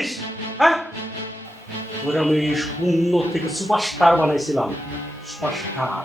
ভাবছিস হ্যাঁ? আমি শূন্য থেকে সুপারস্টার বানাইছিলাম সুপারস্টার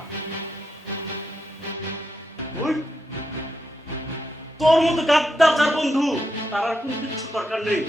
তোর মতো গাদ্দার যার বন্ধু, তার আর কোনো কিছু দরকার নেই।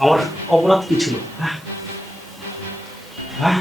আমার অপরাধ কি ছিল? হ্যাঁ? হ্যাঁ?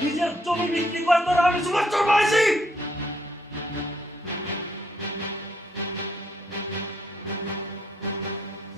নিজের জমি বিক্রি করে তোর আমি সুপারস্টার বানাইছি!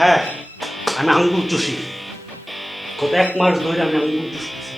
হ্যাঁ আমি আঙ্গুর চুষি। গত এক মাস ধরে আমি আঙ্গুর চুষতেছি।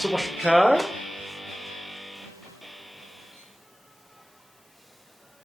সুপারস্টার